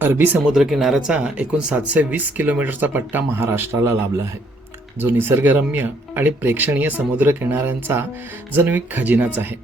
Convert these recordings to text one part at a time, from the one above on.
अरबी समुद्रकिनाऱ्याचा एकूण सातशे वीस किलोमीटरचा पट्टा महाराष्ट्राला लाभला आहे. जो निसर्गरम्य आणि प्रेक्षणीय समुद्रकिनाऱ्यांचा जणू एक खजिनाच आहे.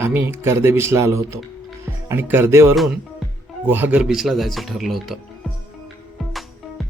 आम्ही कर्दे बीचला आलो होतो आणि कर्देवरून गुहागर बीचला जायचं ठरलं होतं.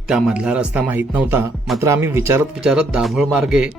त्यामधला रस्ता माहीत नव्हता मात्र आम्ही विचारत विचारत दाभोळ मार्गे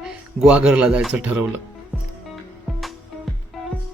गुहागरला जायचं ठरवलं.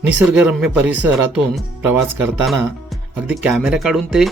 निसर्गरम्य परिसरातून प्रवास करताना अगदी कॅमेरा काढून ते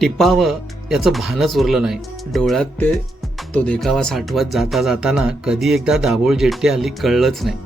टिपावं याचं भानच उरलं नाही. डोळ्यात ते तो देखावा साठवत जाता जाताना कधी एकदा दाभोळ जेट्टी आली कळलंच नाही.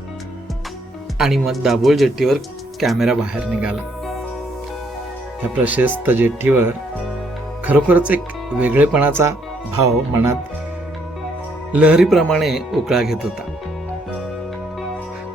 आणि मग दाभोळ जेट्टीवर कॅमेरा बाहेर निघाला. त्या प्रशस्त जेट्टीवर खरोखरच एक वेगळेपणाचा भाव मनात लहरीप्रमाणे उकळा घेत होता.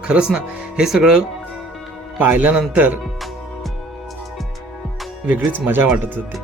खरंच ना हे सगळं पाहिल्यानंतर वेगळीच मजा वाटत होती.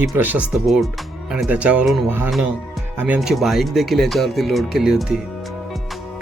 ही प्रशस्त बोट आणि त्याच्यावरून वाहनं आम्ही आमची बाईक देखील याच्यावरती लोड केली होती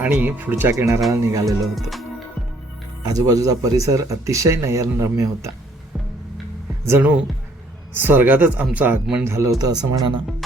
आणि पुढच्या किनाऱ्याला निघालेलो होतो. आजूबाजूचा परिसर अतिशय नयनरम्य होता. जणू स्वर्गातच आमचं आगमन झालं होतं असं म्हणा ना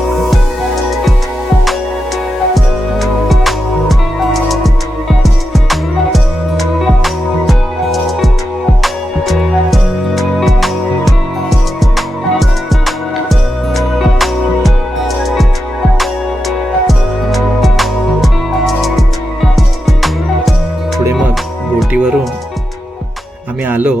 घाटीवरून आम्ही आलो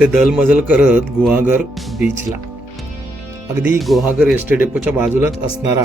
ते दलमजल करत गुहागर बीचला अगदी गुहागर एस्टे डेपोच्या बाजूलाच असणारा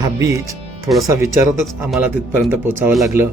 हा बीच थोडासा विचारतच आम्हाला तिथपर्यंत पोचावं लागलं.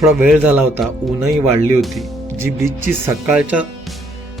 थोडा वेळ झाला होता ऊनही वाढली होती. जी बीचची सकाळच्या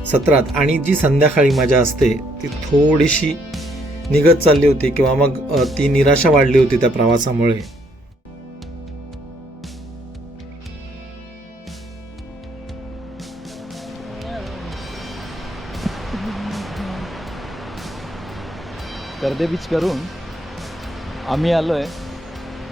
सत्रात आणि जी संध्याकाळी मजा असते ती थोडीशी निघत चालली होती किंवा मग ती निराशा वाढली होती त्या प्रवासामुळे. कर्दे बीच करून आम्ही आलो आहे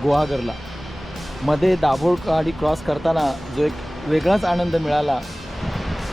गुहागरला. मध्ये दाभोळ गाडी क्रॉस करताना जो एक वेगळाच आनंद मिळाला.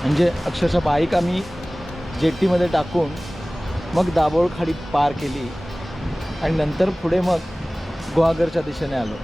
म्हणजे अक्षरशः बाईक आम्ही जेट्टीमध्ये टाकून मग दाभोळ खाडी पार केली. आणि नंतर पुढे मग गुहागरच्या दिशेने आलो.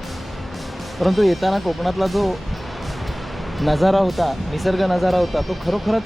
परंतु येताना कोकणातला जो नजारा होता निसर्ग नजारा होता तो खरोखरच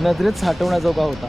नजरेत साठवण्याजोगा होता.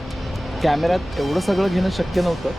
कॅमेऱ्यात एवढं सगळं घेणं शक्य नव्हतं.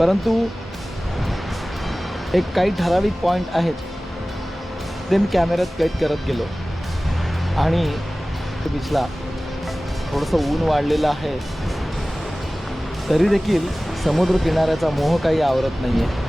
परंतु एक काही ठराविक पॉईंट आहेत. ते मी कॅमेऱ्यात कैद करत गेलो. आणि बीचला थोडंसं ऊन वाढलेलं आहे. तरी देखील समुद्र किनाऱ्याचा मोह काही आवरत नाही आहे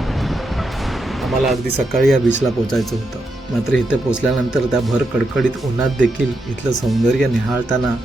आम्हाला अगदी सकाळी या बीचला पोचायचं होतं. मात्र इथे पोचल्यानंतर त्या भर कडकडीत उन्हात देखील इथलं सौंदर्य निहाळताना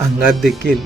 अंगात देखील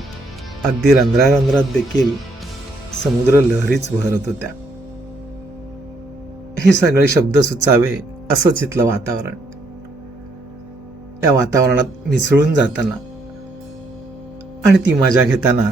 अगदी रंध्रारंध्रात देखील समुद्र लहरीच बहरत होत्या. हे सगळे शब्द सुचावे असंच इथलं वातावरण. या वातावरणात मिसळून जाताना आणि ती मजा घेताना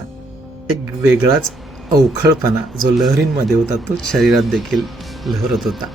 एक वेगळाच अवखळपणा जो लहरींमध्ये होता तो शरीरात देखील लहरत होता.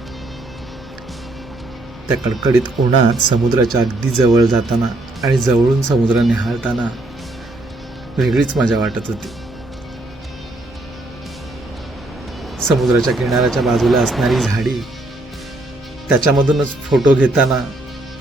त्या कडकडीत उन्हात समुद्राच्या अगदी जवळ जाताना आणि जवळून समुद्र निहाळताना वेगळीच मजा वाटत होती. समुद्राच्या किनाऱ्याच्या बाजूला असणारी झाडी त्याच्यामधूनच फोटो घेताना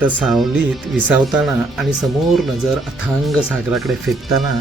त्या सावलीत विसावताना आणि समोर नजर अथांग सागराकडे फेकताना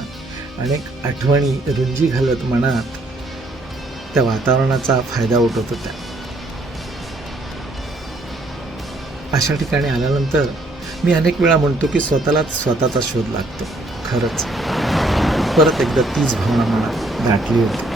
अनेक आठवणी रुंजी घालत मनात त्या वातावरणाचा फायदा उठवत होत्या. अशा ठिकाणी आल्यानंतर मी अनेक वेळा म्हणतो की स्वतःलाच स्वतःचा शोध लागतो. खरंच. परत एकदा तीच भावना मला दाटली होती.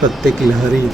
प्रत्येक लहरीत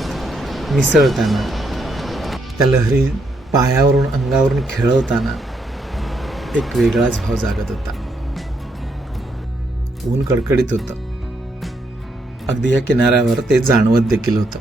मिसळताना त्या लहरी पायावरून अंगावरून खेळवताना एक वेगळाच भाव जागत होता. ऊन कडकडीत होतं. अगदी या किनाऱ्यावर ते जाणवत देखील होतं.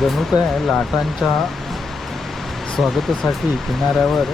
जणू काय लाटांच्या स्वागतासाठी किनाऱ्यावर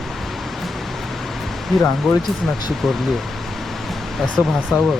ही रांगोळीचीच नक्षी कोरली आहे. असं भासावं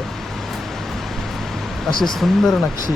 अशी सुंदर नक्षी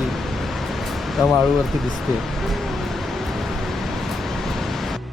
त्या वाळूवरती दिसते.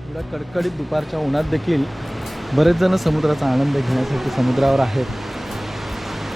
एवढ्या कडकडीत दुपारच्या उन्हात देखील बरेच जण समुद्राचा आनंद घेण्यासाठी समुद्रावर आहेत.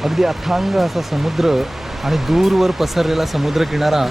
अगदी अथांग असा समुद्र आणि दूरवर पसरलेला समुद्रकिनारा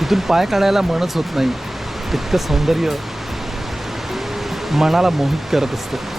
तिथून पाय काढायला मनच होत नाही. इतकं सौंदर्य मनाला मोहित करत असतं.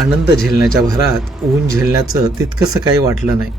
आनंद झेलण्याच्या भरात ऊन झेलण्याचं तितकंसं काही वाटलं नाही.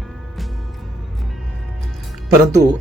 परंतु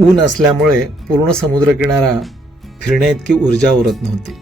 ऊन असल्यामुळे पूर्ण समुद्रकिनारा फिरण्या इतकी ऊर्जा उरत नव्हती.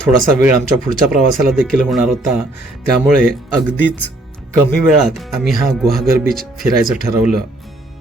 थोडासा वेळ आमच्या पुढच्या प्रवासाला देखील होणार होता. त्यामुळे अगदीच कमी वेळात आम्ही हा गुहागर बीच फिरायचं ठरवलं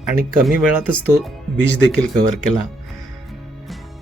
आणि कमी वेळातच तो बीच देखील कव्हर केला.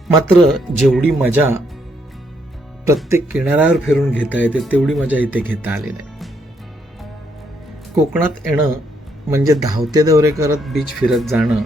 मात्र जेवढी मजा प्रत्येक किनाऱ्यावर फिरून घेता येते तेवढी मजा इथे घेता आली नाही. कोकणात येणं म्हणजे धावते दौरे करत बीच फिरत जाणं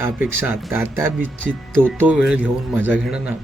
यापेक्षा त्या त्या बीचची तो तो वेळ घेऊन मजा घेणं ना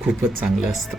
खूपच चांगलं असतं.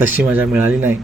तशी मजा मिळाली नाही.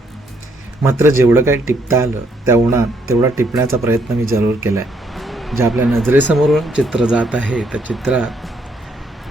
मात्र जेवढं काही टिपता आलं त्या उन्हात तेवढा टिपण्याचा प्रयत्न मी जरूर केला आहे जे आपल्या नजरेसमोरून चित्र जात आहे त्या चित्रात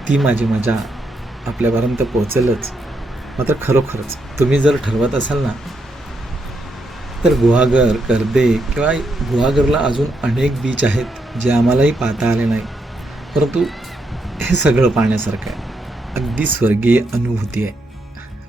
ती माझी मजा आपल्यापर्यंत पोहोचेलच. मात्र खरोखरच तुम्ही जर ठरवत असाल ना तर गुहागर कर्दे किंवा गुहागरला अजून अनेक बीच आहेत जे आम्हालाही पाहता आले नाही. परंतु हे सगळं पाहण्यासारखं आहे. अगदी स्वर्गीय अनुभूती आहे.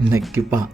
नक्की पहा.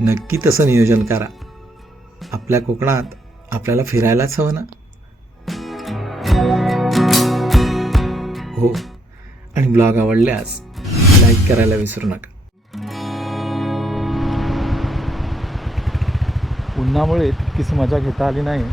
नक्की तसं नियोजन करा. आपल्या कोकणात आपल्याला फिरायलाच हवं ना? हो. आणि ब्लॉग आवडल्यास लाईक करायला विसरू नका. उन्हामुळे तितकीशी मजा घेता आली नाही.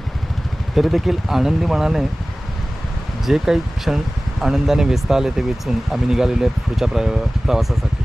तरी देखील आनंदी मनाने जे काही क्षण आनंदाने वेचता आले ते वेचून आम्ही निघालेले आहेत पुढच्या प्र प्रवासासाठी.